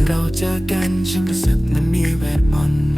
ที่เราเจอกันฉันรู้สึกมันมีเวทมนต์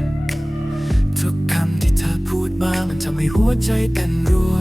ทุกคำที่เธอพูดมามันทำให้หัวใจเต้นรัว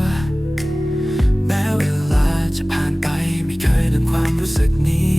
แม้เวลาจะผ่านไปไม่เคยลืมความรู้สึกนี้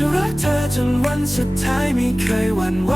จะรักเธอจนวันสุดท้ายไม่เคยหวั่นไหว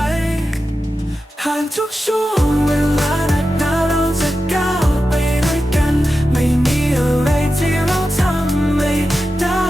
ผ่านทุกช่วงเวลาหนักหนาเราจะก้าวไปด้วยกัน ไม่มีอะไรที่เราทำไม่ได้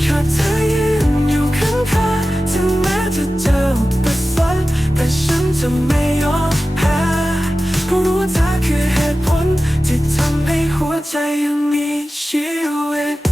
แค่เธอยืนอยู่ข้างข้างถึงแม้จะเจออุปสรรคแต่ฉันจะไม่ยอมแพ้เพราะรู้ว่าเธอคือเหตุผลที่ทำให้หัวใจยังมีชีวิต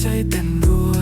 ใจเต้นรัว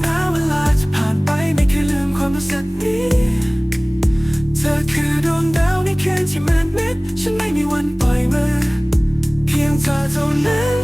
แม้เวลาจะผ่านไปไม่เคยลืมความรู้สึกนี้ เธอคือดวงดาวในคืนที่มืดมิดฉันไม่มีวันปล่อยมือ เพียงเธอเท่านั้น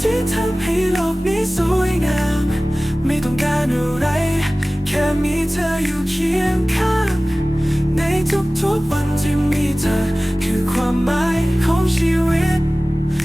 ที่ทำให้โลกนี้สวยงาม ไม่ต้องการอะไร แค่มีเธออยู่เคียงข้าง ในทุกๆวันที่มีเธอ คือความหมายของชีวิต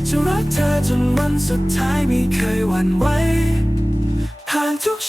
จะรักเธอจนวันสุดท้ายไม่เคยหวั่นไหว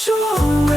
า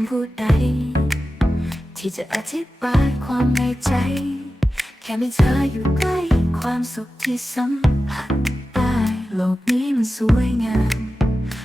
ำพูดใด ที่จะอธิบายความในใจ แค่มีเธออยู่ใกล้ความสุขที่สัมผัสได้โลกนี้มันสวยงาม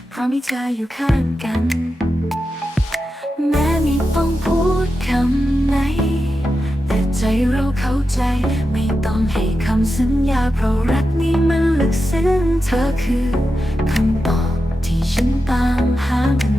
เพราะมีเธออยู่ข้างกัน แม้ม่ต้องพูดคำไหน แต่ใจเราเข้าใจไม่ต้องให้คำสัญญา เพราะรักนี้มันลึกซึ้งเธอคือคำตอบที่ฉันตามหามานาน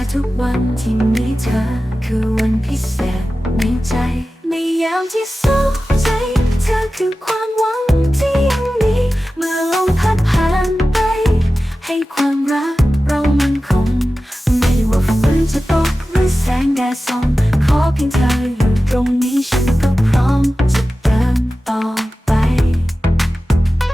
และทุกวันที่มีเธอ คือวันพิเศษในใจในยามที่สุขใจ เธอคือความ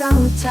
เศร้าใจ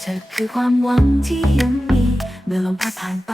เธอคือความหวังที่ยังมี เมื่อลมพัดผ่านไป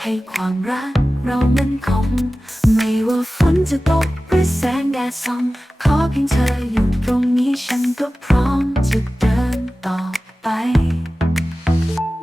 ให้ความรักเรามันคง ไม่ว่าฝนจะตกหรือแสงแดดส่องขอเพียงเธออยู่ตรงนี้ฉันก็พร้อมจะเดินต่อไป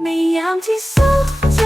ในยามที่เศร้าใจ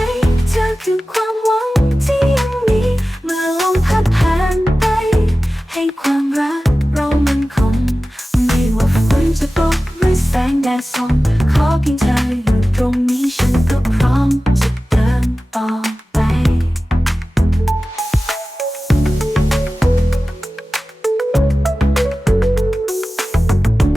เธอคือความหวังที่ ของขอเพียงเธอ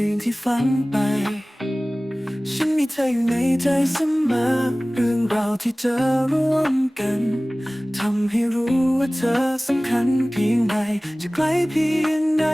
คืนที่ฝันไป ฉันมีเธออยู่ในใจเสมอ เรื่องราวที่เจอร่วมกันทำให้รู้ว่าเธอสำคัญเพียงใดจะไกลเพียงไหน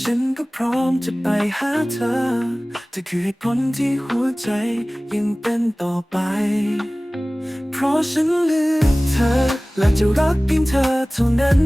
ฉันก็พร้อมจะไปหาเธอเธอคือเหตุผลที่หัวใจยังเป็นต่อไป เพราะฉันเลือกเธอ และจะรักเพียงเธอเท่านั้น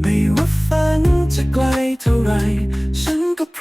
ไม่ว่าฝันจะไกลเท่าไรฉันก็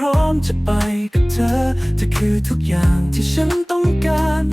พร้อมจะไปกับเธอเธอคือทุกอย่างที่ฉันต้องการ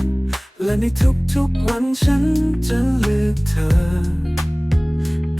และในทุกๆวันฉันจะเลือกเธอ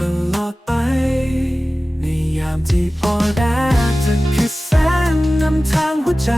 ตลอดไป ในยามที่อ่อนแอเธอคือแสงนำทางหัวใจ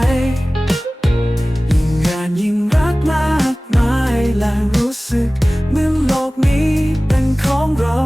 ยิ่งงานยิ่งรักมากมายและรู้สึกเหมือนโลกนี้เป็นของเรา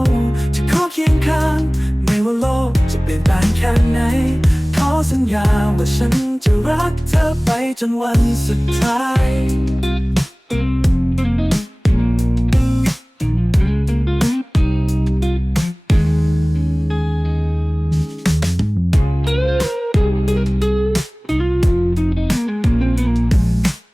จะขอเคียงข้างไม่ว่าโลก ญาว่าฉันจะรักเธอไปจนวันสุดท้าย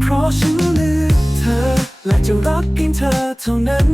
เพราะฉันเลือกเธอและจะรักเพียงเธอเท่านั้น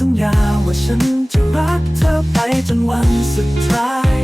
สัญญาว่าฉันจะรักเธอไปจนวันสุดท้าย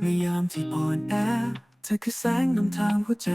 ในยามที่อ่อนแอ เธอคือแสงนำทางหัวใจ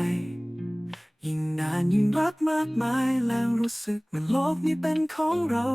ยิ่งนานยิ่งรักมากมายแล้วรู้สึกเหมือนโลกนี้เป็นของเรา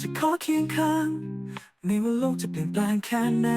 จะขอเคียงข้างไม่ว่าโลกจะเปลี่ยนแปลงแค่ไหน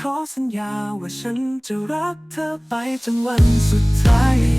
ขอสัญญาว่าฉันจะรักเธอไปจนวันสุดท้าย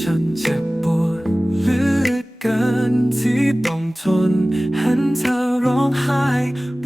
ฉันเจ็บปวดเหลือเกินที่ต้องทนเห็นเธอร้องไห้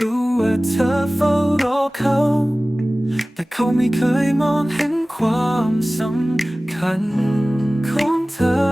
รู้ว่าเธอเฝ้ารอเขา แต่เขาไม่เคยมองเห็นความสำคัญของเธอ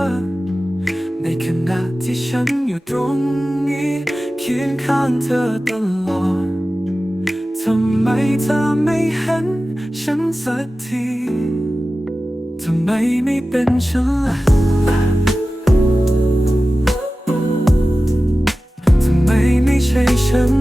ในขณะที่ฉันอยู่ตรงนี้เคียงข้างเธอตลอดทำไมเธอไม่เห็นฉันสักที ทำไมไม่เป็นฉันล่ะทำไมไม่ใช่ฉัน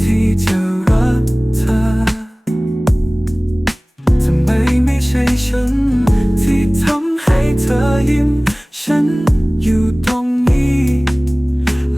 ที่จะรักเธอ ทำไมไม่ใช่ฉันที่ทำให้เธอยิ้ม ฉันอยู่ตรงนี้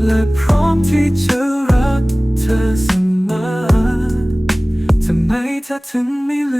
และพร้อมที่จะรักเธอเสมอทำไมเธอถึงไม่ลื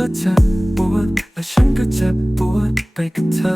ธอเจ็บปวดและฉันก็เจ็บปวดไปกับเธอ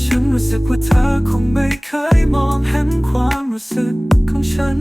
ฉันรู้สึกว่าเธอคงไม่เคยมองเห็นความรู้สึกของฉัน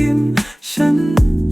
ยิ้ม ฉัน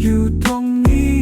อยู่ตรงนี้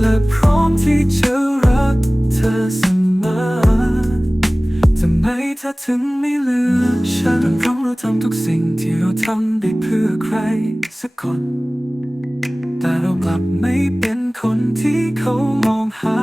และพร้อมที่จะรักเธอเสมอทำไมเธอถึงไม่เลือกฉันเพราะเราทำทุกสิ่งที่เราทำได้เพื่อใครสักคน แต่เรากลับไม่เป็นคนที่เขามองหา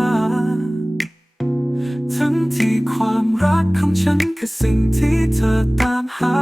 ทั้งที่ความรักของฉันคือสิ่งที่เธอตามหา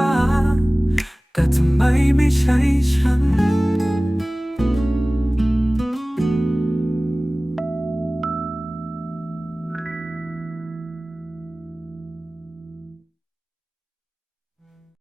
แต่ทำไมไม่ใช่ฉัน